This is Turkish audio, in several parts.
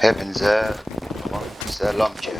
Hepinize selam ki.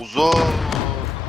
Uzun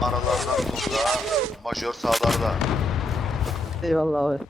aralardan sonra majör sağlarda. Eyvallah abi.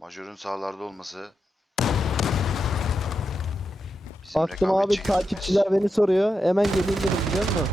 Majörün sağlarda olması bizim Baktım abi takipçiler beni soruyor. Hemen geleyim dedim biliyor musun?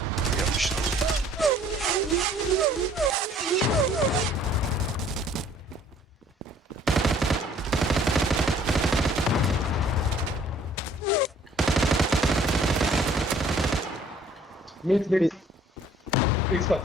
Mid mid. Xbox.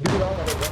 Biri daha var orada.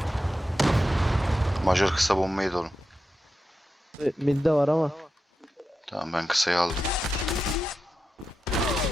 Majör kısa bombayı oğlum. E, Midde var ama. Tamam ben kısayı aldım.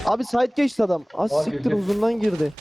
Abi side geçti adam. Az Aa, siktir girdi. uzundan girdi.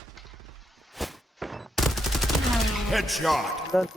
Headshot. Ben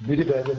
Biri B'de.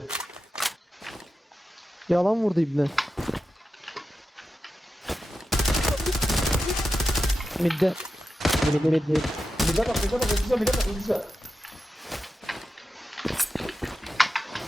yalan vurdu ibne. Midde. Mid mid mid. Mid'e bak mid'e bak mid'e mid'e bak mid'e.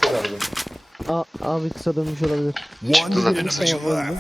Çok abi. Kısa dönmüş olabilir. Çıktı enemy kısaca. left.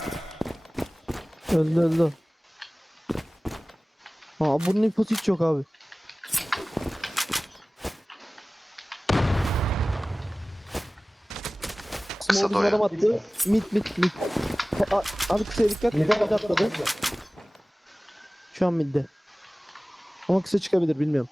Öldü öldü. Aa bunun infosu hiç yok abi. Kısa doya. Mid mid mid. Aa, abi kısaya dikkat. Mid'e Mid bak atladı. Şu an midde. Ama kısa çıkabilir bilmiyorum.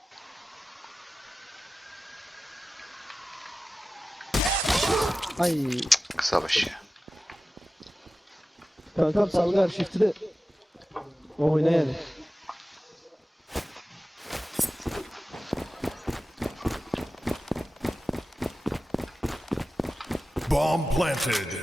Ay Kısa başı. kankam salgar shift'i de oyna yani. Bomb planted.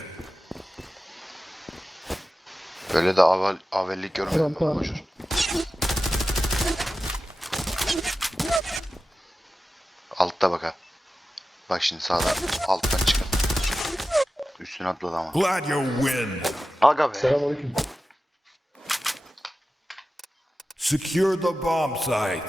Böyle de avel, avellik görmedim Rampa. ben Altta bak ha. Bak şimdi sağdan alttan çıkan. Üstüne atladı ama. Glad you win. Aga be. Selamünaleyküm. Secure the bomb site.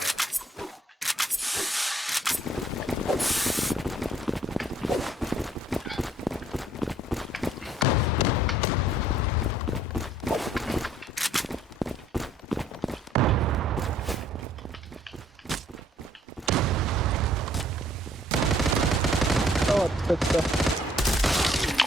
Tamam kısa kısa.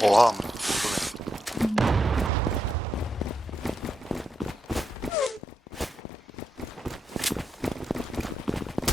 Oha mı?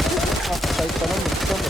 Vurdu beni. Ah, kayıt falan mı? Kısa mı?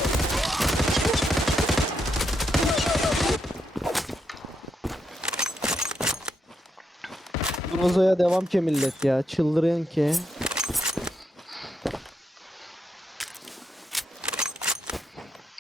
Grozo'ya devam ki millet ya. Çıldırıyorsun ki.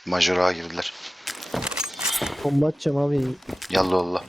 Majör ağa girdiler. Bomba atacağım abi. Yallah Allah.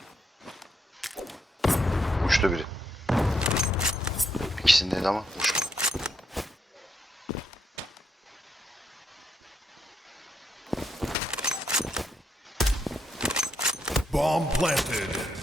Uçtu biri. İkisindeydi ama uçmadı. Bomb planted.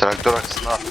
Traktör aksına at.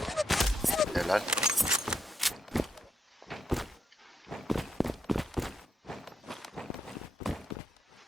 Helal.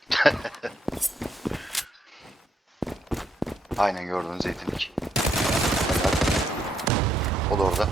Aynen gördün zeytinlik. Helal. O da orada.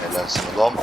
Helalsin oğlum.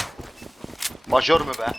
Majör mü be?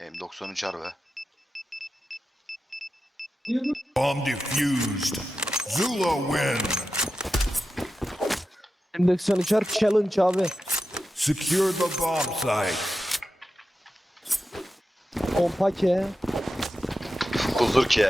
M93 ar be. Bomb defused. Zula win. M93'er challenge abi. Secure the bomb site. Kompake. Huzur ki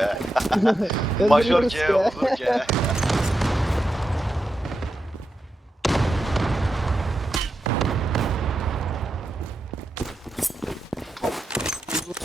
Öldürüyoruz ki, huzur ki.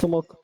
Smoke.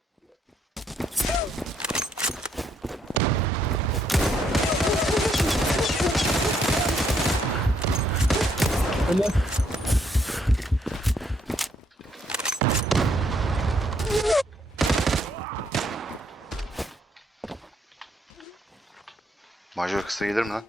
Major kısa gelir mi lan?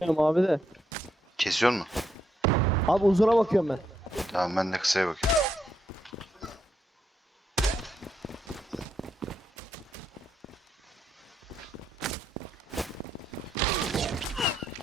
Bilmiyorum abi de. Kesiyor mu? Abi uzuna bakıyorum ben. Tamam ben de kısaya bakıyorum.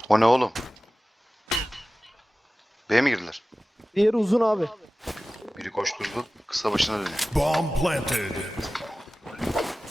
O ne oğlum? B'ye mi girdiler? Diğeri uzun abi. Biri koşturdu. Kısa başına dönüyor. Bomb planted.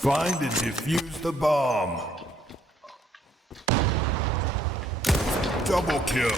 Find and defuse the bomb. Double kill.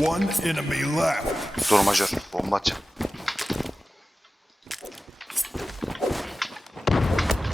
One enemy left. Dur majör. Bomba atacağım.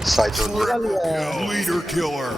Site öldü. Leader killer.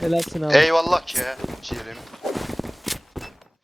Helalsin abi. Eyvallah ki. Ciğerim.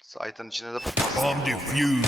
Site'ın içine de tutmaz. Bomb defused.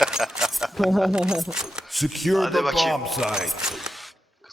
Secure Hadi the bakayım. bomb site.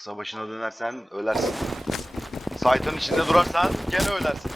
Kısa başına dönersen ölersin. Site'ın içinde durarsan gene ölersin.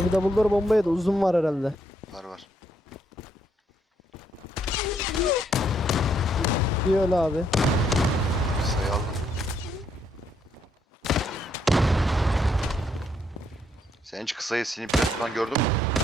Abi double door bombaya da uzun var herhalde. Var var. Bir öyle abi. Kısayı aldım. Sen hiç kısayı sinip falan gördün mü?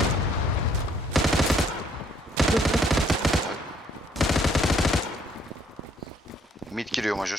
Mid giriyor majör.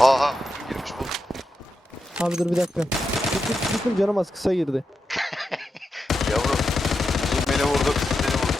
Aha girmiş bu. Abi dur bir dakika. Çıktım çıktım canım az kısa girdi. Yavrum. Uzun beni vurdu. kız Beni vurdu.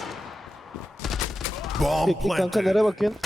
Bomb Teknik kanka nereye bakıyorsun?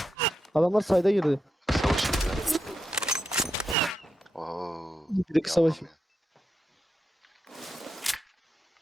Adamlar sayda girdi. Başı gidiyor. Oo. Bir de kısa Yavrum ya.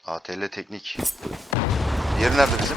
ATL teknik. Diğeri nerede bizim?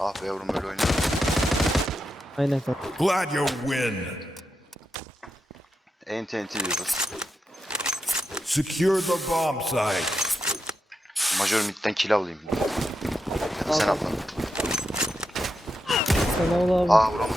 Ah be yavrum öyle oynuyor. Aynen kanka. Glad you win. Enti diyoruz. Secure the bomb site. Majör midden kill alayım. Ya da sen Al. atla. Sen al abi. Aa vuramadım.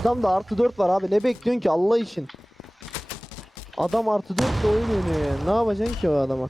Adamda artı 4 var abi. Ne bekliyorsun ki Allah için? Adam artı 4 de oyun oynuyor yani. Ne yapacaksın ki o adama?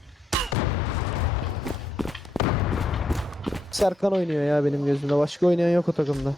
Serkan oynuyor ya benim gözümde. Başka oynayan yok o takımda.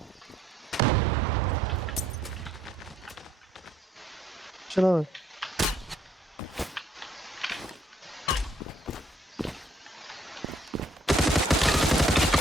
Şuna bak.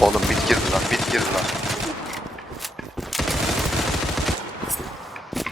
Oğlum bit girdi lan bit girdi lan.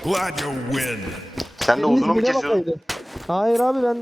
Glad you win. Sen de Biriniz uzunu mu kesiyordun? bakaydı. Hayır abi ben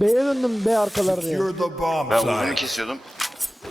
B'ye döndüm B arkalar diye. Secure the bomb Ben uzunu site. kesiyordum.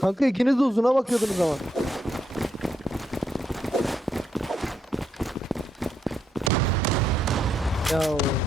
Kanka ikiniz de uzuna bakıyordunuz ama. Ya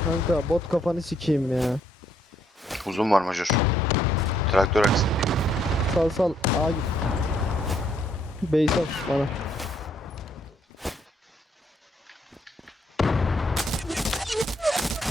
kanka bot kafanı sikeyim ya. Uzun var majör. Traktör arkasında. Sal sal A git. B'yi sal bana.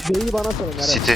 B'yi bana salın Eren. City.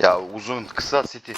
Ya uzun kısa City.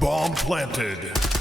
Bomb planted.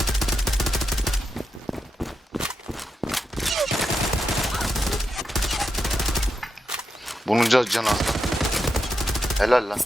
Bunun can canı az. Helal lan.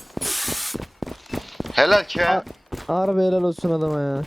Helal ki. Ha- Harbi helal olsun adama ya.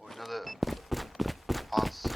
Oynadı. Hans.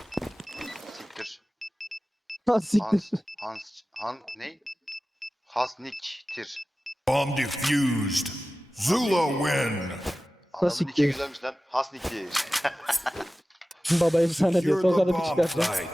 Siktir. Ha Hans. siktir. Hans. Han ne? Hasniktir. Bomb defused. Zula win. Adamın iki güzelmiş lan. Hasnik diye. Baba efsane diyor. Secure the bir bomb çıkartacağım. site.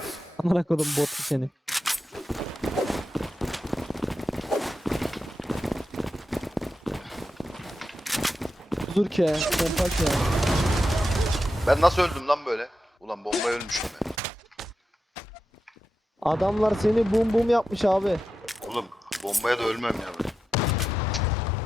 Amına kodum botu seni. Dur ki ya. Kompak ya. Ben nasıl öldüm lan böyle? Ulan bomba ölmüşüm ben. Adamlar seni bum bum yapmış abi. Oğlum bombaya da ölmem ya ben.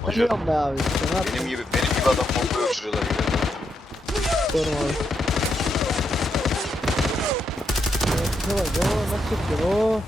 Majör, Biliyorum be abi. At. benim gibi benim gibi adam bombaya uçuruyorlar gibi. Diyorum abi. Ne var? Var? Nasıl çekiyor? Oo.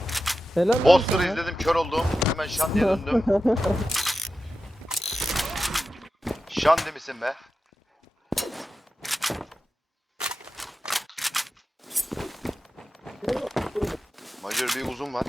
Helal lan Poster'ı sana. izledim kör oldum. Hemen şan diye döndüm. Canlı misin be? Majör bir uzun var.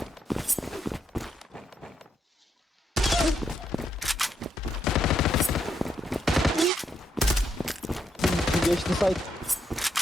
Geçti sayt.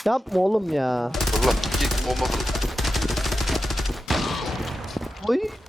Yapma oğlum ya. Allah git bomba. Oy.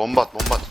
Bomba at bomba at.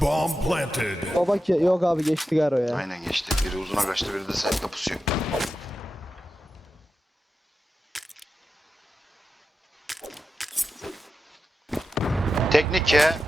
Bomb planted. Baba ki yok abi geçti garo ya. Aynen geçti. Biri uzuna kaçtı biri de site'da pusuyor. Teknik ya.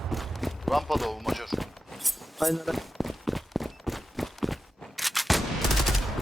Rampada o majör. Aynen.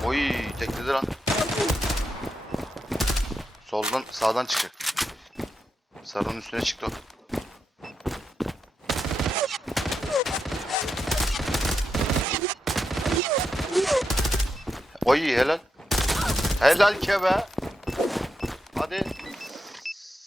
Oy tekledi lan. Soldan sağdan çıkacak. Sarının üstüne çıktı o. Oy helal. Helal ke be. Hadi.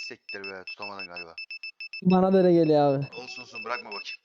Siktir be tutamadın galiba. Bana da öyle geliyor abi. Olsun olsun bırakma bakayım.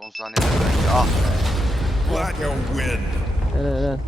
Son saniyede belki. Ah be. Glad you win. Helal helal.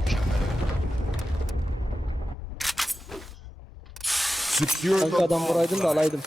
Secure Kanka the adam bomb vuraydın da alaydım.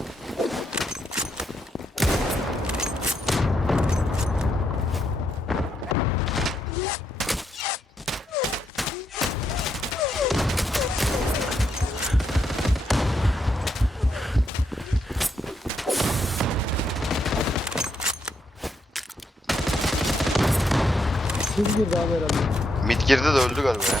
Girdi abi herhalde? Mid girdi de öldü galiba ya.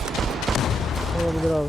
Olabilir abi.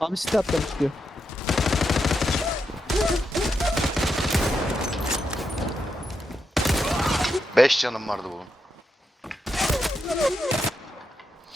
Abi stat'tan çıkıyor. Beş canım vardı bunun.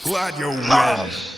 Glad you win.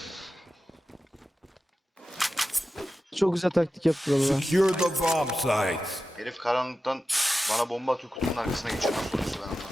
Çok güzel taktik yaptı valla. Secure the bomb sites. Herif karanlıktan bana bomba atıyor kutunun arkasına geçiyor. Nasıl oluyorsa ben anlamadım.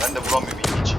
Ben de vuramıyorum ilginç.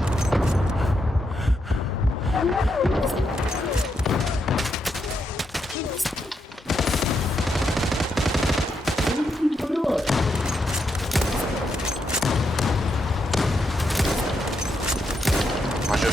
Majör.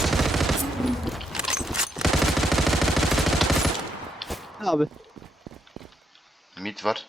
Abi. Mid var.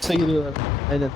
Kısa giriyorlar. Aynen.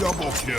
Double kill.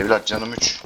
Evlat canım 3.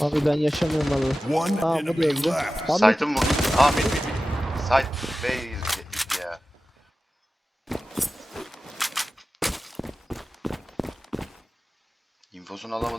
Abi ben yaşamıyorum. One Aa bu da öldü. Abi Sight'ım vurdu. Aa mid mid mid. Sight B'ye gitti ya.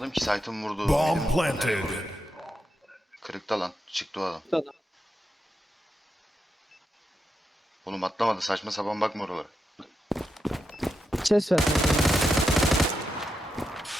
Alamadım ki Sight'ım vurdu. Bomb planted. Kırıkta lan. Çıktı o adam. adam. Oğlum atlamadı. Saçma sapan bakma oralara. Ses ver.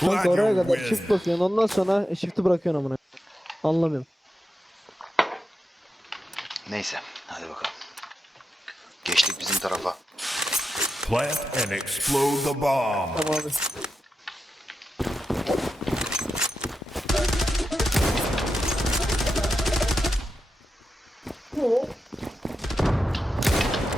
Kanka oraya kadar shift basıyorsun ondan sonra shift'i bırakıyorsun amına. Anlamıyorum. Neyse. Hadi bakalım. Geçtik bizim tarafa. Plant and explode the bomb. Tamam abi.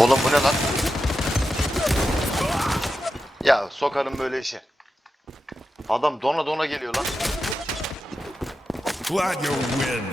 Oğlum bu ne lan? Ya sokarım böyle işe. Adam dona dona geliyor lan. Glad you win.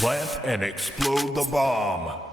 Plant and explode the bomb.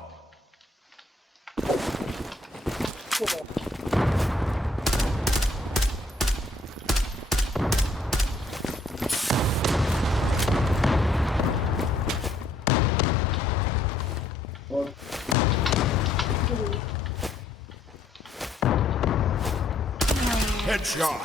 Headshot.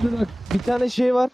Şimdi bak bir tane şey var.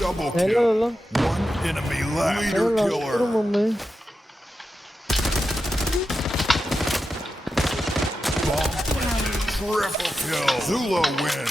Double Helal kill. lan. One enemy left. Leader Helal killer. Vurun bombayı. Bomb planted. Triple kill. Zula win.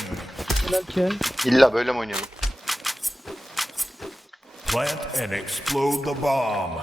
Helal ki. İlla böyle mi oynayalım? Plant and explode the bomb.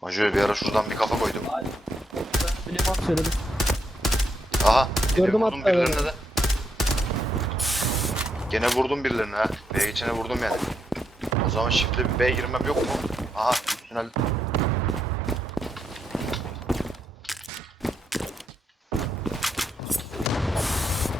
Majör bir ara şuradan bir kafa koydum. Süleyman söyledi. Aha. Gene Gördüm vurdum hatta birilerine de. Gene vurdum birilerine ha. B'ye geçene vurdum yani. O zaman shift'le bir B'ye girmem yok mu? Aha tünel.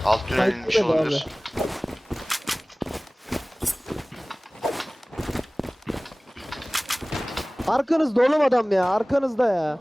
Alt tünel Kayıtlı inmiş olabilir. Arkanızda oğlum adam ya. Arkanızda ya.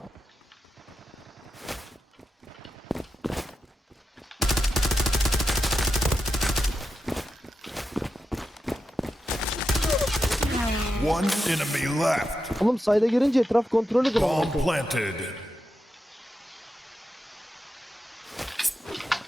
One enemy left. Oğlum sayda girince etraf kontrol edin. Bomb planted.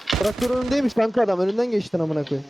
Traktör önündeymiş kanka adam. Önünden geçtin amına koyayım.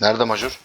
Nerede majör?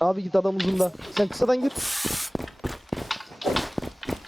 Abi git adam uzunda. Sen kısadan git.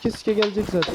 Kesike gelecek zaten.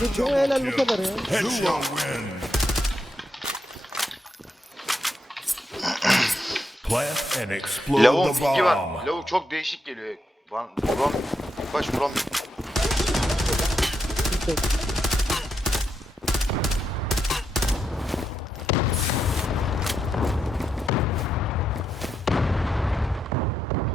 Geçiyor helal bu kadar ya. Zula win. Plant and explode Lavon the fikri var. bomb. Lavuk çok değişik geliyor. Van, vuram. Baş vuram.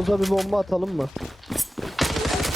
Havuza bir bomba atalım mı?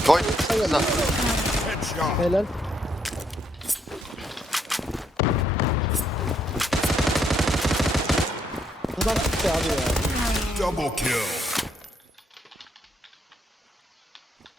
Koy. Kısa. Helal. Adam çıktı abi ya. Double kill.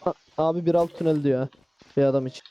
Ha, Abi bir alt tünel diyor. Bir adam için.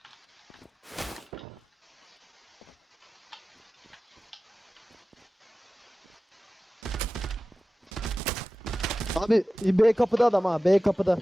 Abi B kapıda adam ha B kapıda.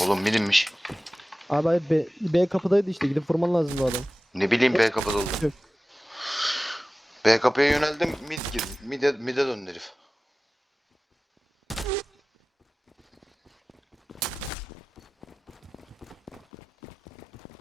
Oğlum bilinmiş. Abi hayır B, B kapıdaydı işte gidip vurman lazım bu adam. Ne bileyim B kapıda oldu. Yok. B kapıya yöneldim. Mid gir. Mid'e, mid'e döndü herif.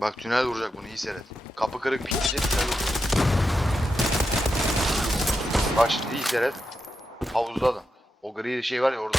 Bak tünel vuracak bunu iyi seyret. Kapı kırık pikleyecek tünel vuracak. Bak şimdi iyi seyret. Havuzda adam. O gri şey var ya orada.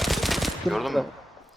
Gördün mü?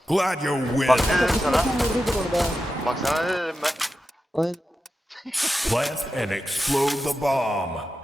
Glad you win. Bak ne dedim sana? Vurduydum orada. Bak sana ne dedim ben? Aynen. Plant and explode the bomb.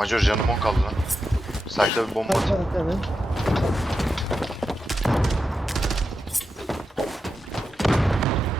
Major canım 10 kaldı lan. Sayda bir bomba tane.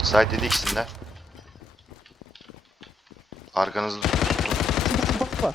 Side dedi ikisinden. Arkanızı tuttum. Rampa var.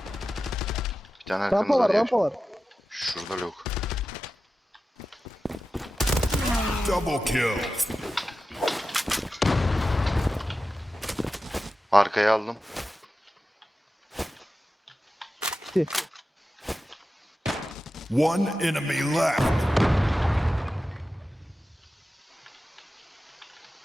Bir tane Rampa arkanızda var diğer. rampa var. Şurada yok. Double kill. Arkaya aldım. Gitti. One enemy left.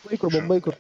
Bombayı kur bombayı kur.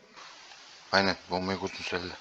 Aynen bombayı kurtun söyledi.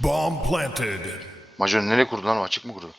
Bomb planted. Major nereye kurdu lan o açık mı kurdu?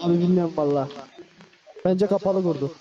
Abi bilmiyorum valla. Bence kapalı kurdu.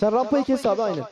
Sen rampayı kes abi aynen.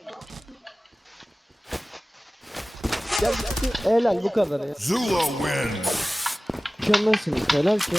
Ya bitti. Helal bu kadar ya. Zula win. Mükemmelsiniz. Helal ki.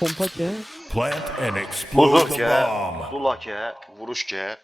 Pompa ki. Plant and explode Buzuk the ke, bomb. Zula ke, vuruş ke.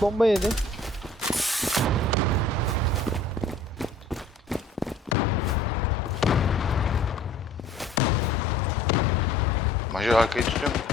Bomba yedi. Major arkayı tutuyor mu?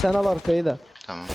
Sen al arkayı da. Tamam.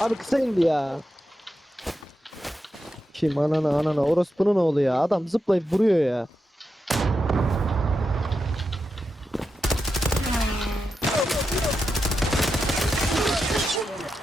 Abi kısa indi ya. Kim anana anana orospunun oğlu ya. Adam zıplayıp vuruyor ya.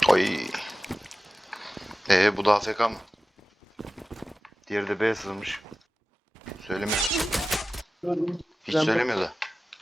Oy. Ee bu da AFK mı? Diğeri de B sızmış. Söylemiyor. Hiç söylemiyor da.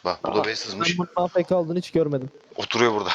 Bak bu da B Ben sızmış. bunun AFK olduğunu hiç görmedim. Oturuyor burada.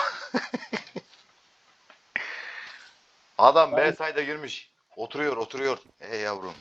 Adam B sayda girmiş. Oturuyor oturuyor. Ey yavrum.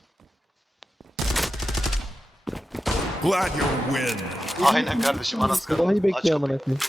Glad you win. Aynen kardeşim anası kadar. Vahiy bekliyor amına koyayım.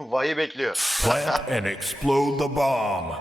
Vahiy bekliyor. Plant and explode the bomb.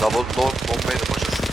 Double door bombayı da başlasın.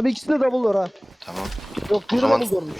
Abi ikisi de double var ha. Tamam. Yok biri zaman- double görmüş.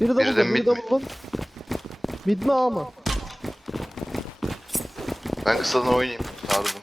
Biri double, Biri de biri mid mi? double var. Mid mi A mı? Ben kısadan oynayayım. Taarruzum.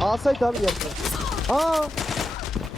A site abi yapma. Aa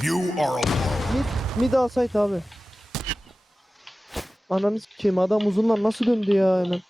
You are alone. mid, mid A site abi. Ananı sikeyim adam uzundan nasıl döndü ya hemen.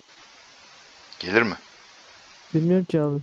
Gelir mi? Bilmiyorum ki abi.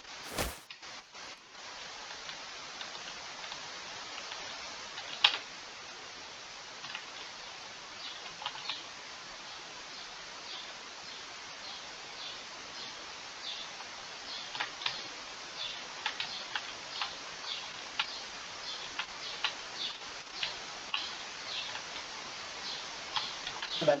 Bak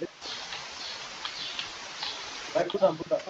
buradan buradan.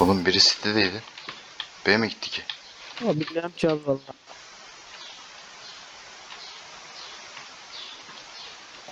Oğlum biri sitedeydi. B mi gitti ki? Ama bilmiyorum ki abi valla.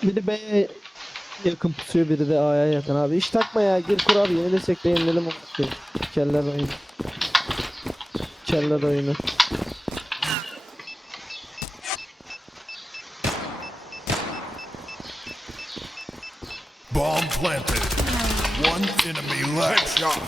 Biri B'ye yakın pusuyor biri de A'ya yakın abi. İş takma ya gir kur abi yeni desek de yenilelim o şey. Keller oyunu. Keller oyunu.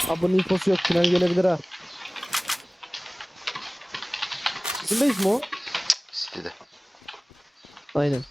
Abi bunun infosu yok final gelebilir ha. Bizimdeyiz mi o? Sitede. Aynen.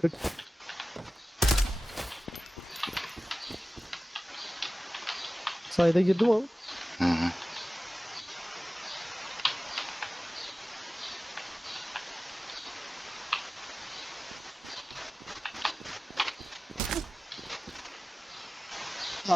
Kırk. Sayda girdi mi o? Hı hı.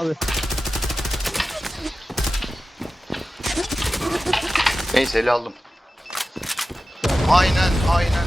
Abi. Neyse eli aldım. Aynen aynen.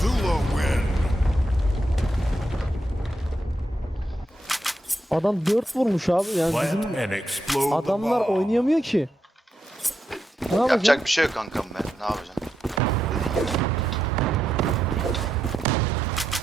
Zula win. Adam 4 vurmuş abi yani Plant bizim and explode the adamlar bomb. oynayamıyor ki. Ne yapacak? Yapacak bir şey yok kankam ben. Ne yapacağım?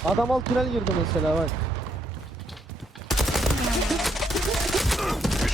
Adam alt tünel girdi mesela bak.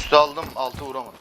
Üstü aldım altı vuramadım.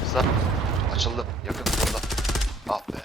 Kısa. Açıldı. Yakın sonunda. Ah be.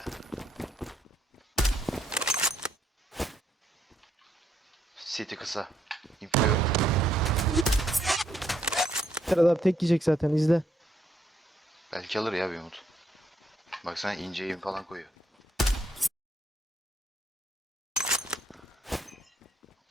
City kısa. Serhat abi tek yiyecek zaten izle. Belki alır ya bir umut. Baksana ince eğim falan koyuyor.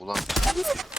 Ulan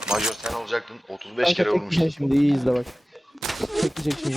Major sen olacaktın 35 Kanka kere vurmuştun. şimdi iyi izle bak. Tek yiyecek şimdi.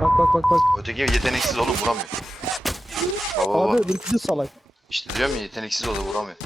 Bak bak bak bak. Öteki yeteneksiz oğlum vuramıyor. Baba baba. Abi öbürkü de salak. İşte diyorum ya yeteneksiz o da vuramıyor.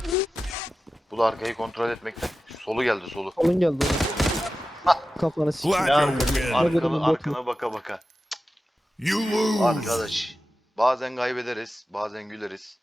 Bu da arkayı kontrol etmekten. Solu geldi solu. Kolun geldi oğlum. Kafanı sik. Glad you win. Ar- Arkalı, arkana baka baka. You lose. Arkadaş. Bazen kaybederiz, bazen güleriz.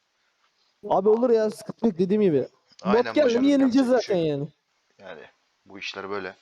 Abi olur ya sıkıntı yok dediğim gibi. Aynen, Bot geldi başarılı. mi yenileceğiz Yapacak bir zaten şey yok. yani. Yani bu işler böyle.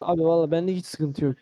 Abi valla bende hiç sıkıntı yok.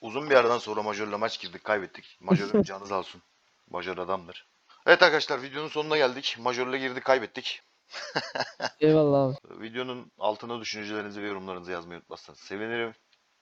Uzun bir aradan sonra Majör'le maç girdik kaybettik. Majör'ün canı sağ olsun. Majör adamdır. Evet arkadaşlar videonun sonuna geldik. Majör'le girdik kaybettik. Eyvallah abi. Videonun altına düşüncelerinizi ve yorumlarınızı yazmayı unutmazsanız sevinirim.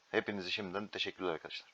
Hepinize şimdiden teşekkürler arkadaşlar.